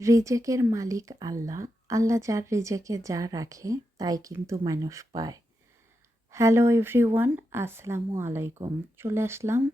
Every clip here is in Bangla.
রিজেকের মালিক আল্লাহ। আল্লাহ যার রিজেকে যা রাখে, তাই কিন্তু মানুষ পায়। হ্যালো এভরিওয়ান, আসসালামু আলাইকুম। চলে আসলাম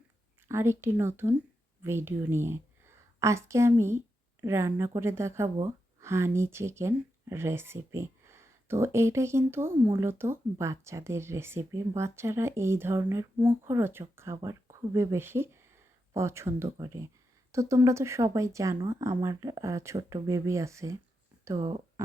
আরেকটি নতুন ভিডিও নিয়ে। আজকে আমি রান্না করে দেখাবো হানি চিকেন রেসিপি। তো এইটা কিন্তু মূলত বাচ্চাদের রেসিপি। বাচ্চারা এই ধরনের মুখরোচক খাবার খুবই বেশি পছন্দ করে। তো তোমরা তো সবাই জানো আমার ছোট্ট বেবি আছে। তো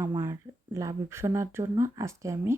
আমার লাভিব শোনার জন্য আজকে আমি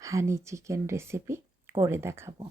হানি চিকেন রেসিপি করে দেখাবো।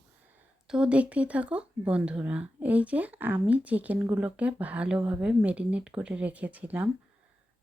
তো দেখতেই থাকো বন্ধুরা, এই যে আমি চিকেনগুলোকে ভালোভাবে মেরিনেট করে রেখেছিলাম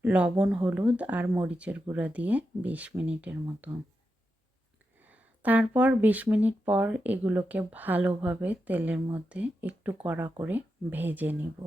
লবণ, হলুদ আর মরিচের গুঁড়া দিয়ে বিশ মিনিটের মতো। তারপর বিশ মিনিট পর এগুলোকে ভালোভাবে তেলের মধ্যে একটু কড়া করে ভেজে নিব।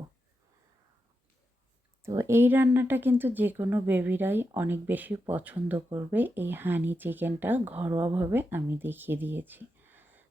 তো এই রান্নাটা কিন্তু যে কোনো বেবিরাই অনেক বেশি পছন্দ করবে। এই হানি চিকেনটা ঘরোয়াভাবে আমি দেখিয়ে দিয়েছি।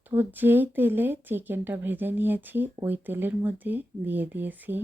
তো যেই তেলে চিকেনটা ভেজে নিয়েছি, ওই তেলের মধ্যে দিয়ে দিয়েছি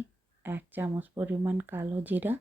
এক চামচ পরিমাণ কালো জিরা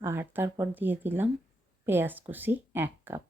আর তারপর দিয়ে দিলাম পেঁয়াজ কুচি এক কাপ।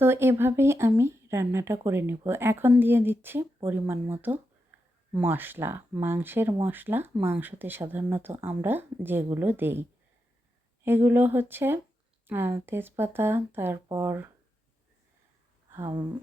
তো এভাবেই আমি রান্নাটা করে নেব। এখন দিয়ে দিচ্ছি পরিমাণ মতো মশলা, মাংসের মশলা, মাংসতে সাধারণত আমরা যেগুলো দেই। এগুলো হচ্ছে তেজপাতা, তারপর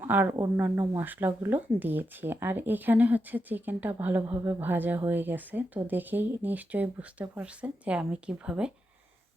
আর অন্যান্য মশলাগুলো দিয়েছি। আর এখানে হচ্ছে চিকেনটা ভালোভাবে ভাজা হয়ে গেছে। তো দেখেই নিশ্চয়ই বুঝতে পারছেন যে আমি কীভাবে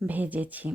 ভেজেছি।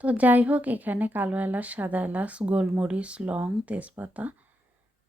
তো যাই হোক, এখানে কালো এলাচ, সাদা এলাচ, গোলমরিচ, লং, তেজপাতা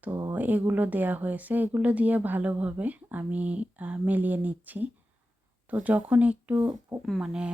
তো এগুলো দেয়া হয়েছে। এগুলো দিয়ে ভালোভাবে আমি মিলিয়ে নিচ্ছি। তো যখন একটু মানে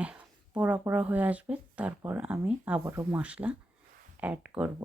পোড়া পোড়া হয়ে আসবে, তারপর আমি আবারও মশলা অ্যাড করব।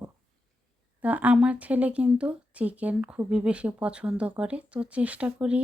তো আমার ছেলে কিন্তু চিকেন খুবই বেশি পছন্দ করে। তো চেষ্টা করি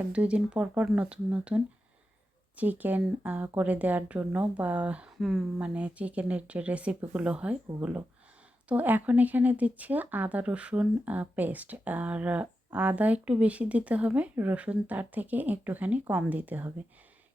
এক দুই দিন পর পর নতুন নতুন চিকেন করে দেওয়ার জন্য বা মানে চিকেনের যে রেসিপিগুলো হয়, ওগুলো তো এখন এখানে দিচ্ছি আদা, রসুন পেস্ট আর আদা একটু বেশি দিতে হবে, রসুন তার থেকে একটুখানি কম দিতে হবে।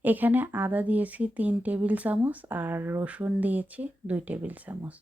এখানে আদা দিয়েছি তিন টেবিল চামচ আর রসুন দিয়েছি দুই টেবিল চামচ।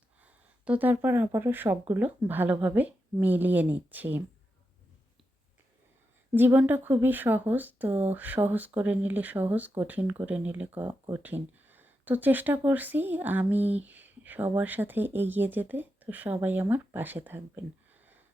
তো তারপর আবারও সবগুলো ভালোভাবে মিলিয়ে নিচ্ছি। জীবনটা খুবই সহজ, তো সহজ করে নিলে সহজ, কঠিন করে নিলে কঠিন। তো চেষ্টা করছি আমি সবার সাথে এগিয়ে যেতে, তো সবাই আমার পাশে থাকবেন।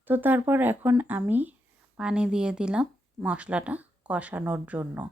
তো তারপর এখন আমি পানি দিয়ে দিলাম মশলাটা কষানোর জন্য।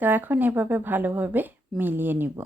তো এখন এভাবে ভালোভাবে মিলিয়ে নিব।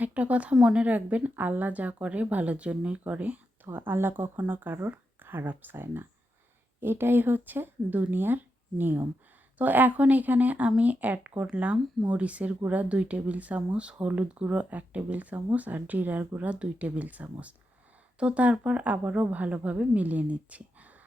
একটা কথা মনে রাখবেন, আল্লাহ যা করে ভালোর জন্যই করে, তো আল্লাহ কখনো কারোর খারাপ চায় না। এটাই হচ্ছে দুনিয়ার নিয়ম। তো এখন এখানে আমি অ্যাড করলাম মরিচের গুঁড়া দুই টেবিল চামচ, হলুদ গুঁড়ো এক টেবিল চামচ আর জিরার গুঁড়া দুই টেবিল চামচ। তো তারপর আবারও ভালোভাবে মিলিয়ে নিচ্ছি।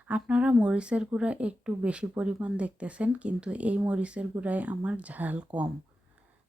আপনারা মরিচের গুঁড়া একটু বেশি পরিমাণ দেখতেছেন, কিন্তু এই মরিচের গুঁড়ায় আমার ঝাল কম।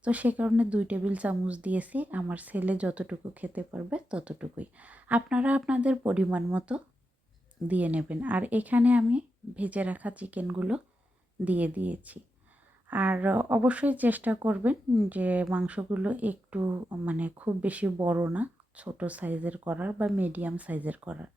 তো সে কারণে দুই টেবিল চামচ দিয়েছি, আমার ছেলে যতটুকু খেতে পারবে ততটুকুই। আপনারা আপনাদের পরিমাণ মতো দিয়ে নেবেন। আর এখানে আমি ভেজে রাখা চিকেনগুলো দিয়ে দিয়েছি। আর অবশ্যই চেষ্টা করবেন যে মাংসগুলো একটু মানে খুব বেশি বড় না, ছোট সাইজের করার বা মিডিয়াম সাইজের করার।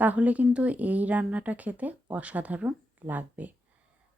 তাহলে কিন্তু এই রান্নাটা খেতে অসাধারণ লাগবে।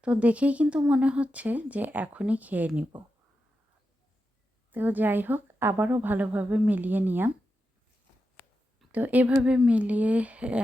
তো দেখেই কিন্তু মনে হচ্ছে যে এখনই খেয়ে নিব। তো যাই হোক, আবারও ভালোভাবে মিলিয়ে নিয়াম তো এভাবে মিলিয়ে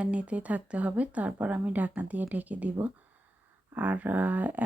নিতে থাকতে হবে। তারপর আমি ঢাকনা দিয়ে ঢেকে দিব। আর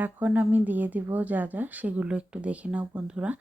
এখন আমি দিয়ে দিব যা যা, সেগুলো একটু দেখে নাও বন্ধুরা।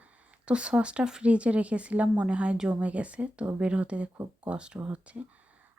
তো সসটা ফ্রিজে রেখেছিলাম, মনে হয় জমে গেছে, তো বের হতে খুব কষ্ট হচ্ছে।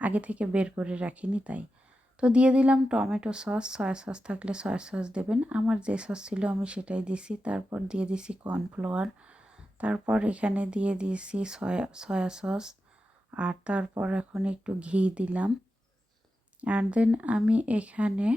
আগে থেকে বের করে রাখিনি তাই। তো দিয়ে দিলাম টমেটো সস, সয়া সস থাকলে সয়া সস দেবেন। আমার যে সস ছিল আমি সেটাই দিছি, তারপর দিয়ে দিছি কর্নফ্লাওয়ার। তারপর এখানে দিয়ে দিয়েছি সয়া সয়া সস, আর তারপর এখন একটু ঘি দিলাম। আর দেন আমি এখানে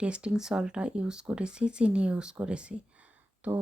টেস্টিং সল্টটা ইউজ করেছি, চিনি ইউজ করেছি। তো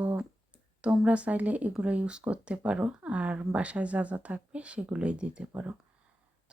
তোমরা চাইলে এগুলো ইউজ করতে পারো আর বাসায় যা যা থাকবে সেগুলোই দিতে পারো।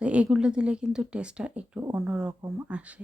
তো এগুলো দিলে কিন্তু টেস্টটা একটু অন্যরকম আসে।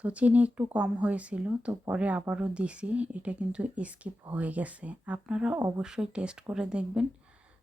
তো চিনি একটু কম হয়েছিল, তো পরে আবারও দিছি, এটা কিন্তু স্কিপ হয়ে গেছে। আপনারা অবশ্যই টেস্ট করে দেখবেন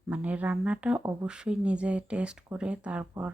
মানে রান্নাটা অবশ্যই নিজে টেস্ট করে তারপর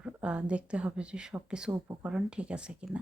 দেখতে হবে যে সব কিছু উপকরণ ঠিক আছে কিনা।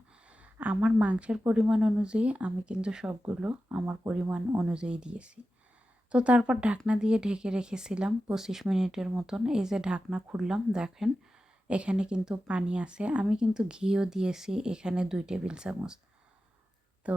আমার মাংসের পরিমাণ অনুযায়ী আমি কিন্তু সবগুলো আমার পরিমাণ অনুযায়ী দিয়েছি। তো তারপর ঢাকনা দিয়ে ঢেকে রেখেছিলাম পঁচিশ মিনিটের মতন। এই যে ঢাকনা খুললাম, দেখেন, এখানে কিন্তু পানি আছে। আমি কিন্তু ঘিও দিয়েছি এখানে দুই টেবিল চামচ। তো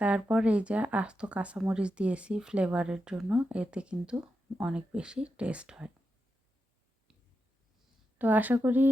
তারপর এই যে আস্ত কাঁচামরিচ দিয়েছি ফ্লেভারের জন্য, এতে কিন্তু অনেক বেশি টেস্ট হয়। তো আশা করি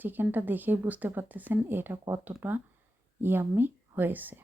চিকেনটা দেখেই বুঝতে পারতেছেন এটা কতটা ইয়াম্মি হয়েছে।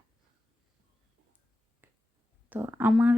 তো আমার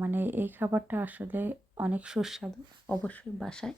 মানে এই খাবারটা আসলে অনেক সুস্বাদু, অবশ্যই বাসায়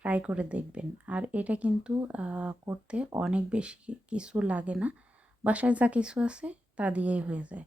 ট্রাই করে দেখবেন। আর এটা কিন্তু করতে অনেক বেশি কিছু লাগে না। বাসায় যা কিছু আছে তা দিয়েই হয়ে যায়।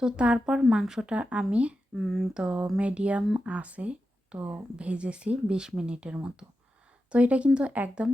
তো তারপর মাংসটা আমি তো মিডিয়াম আছে, তো ভেজেছি বিশ মিনিটের মতো। তো এটা কিন্তু একদম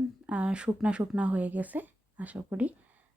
শুকনা শুকনা হয়ে গেছে, আশা করি।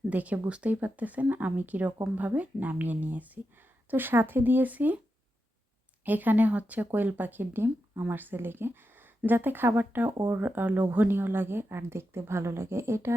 দেখে বুঝতেই পারতেছেন আমি কীরকমভাবে নামিয়ে নিয়েছি। তো সাথে দিয়েছি এখানে হচ্ছে কোয়েল পাখির ডিম আমার ছেলেকে, যাতে খাবারটা ওর লোভনীয় লাগে আর দেখতে ভালো লাগে। এটা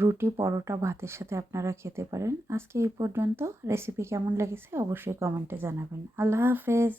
রুটি পরোটা ভাতের সাথে আপনারা খেতে পারেন। আজকে এই পর্যন্ত। রেসিপি কেমন লেগেছে অবশ্যই কমেন্টে জানাবেন। আল্লাহ হাফেজ।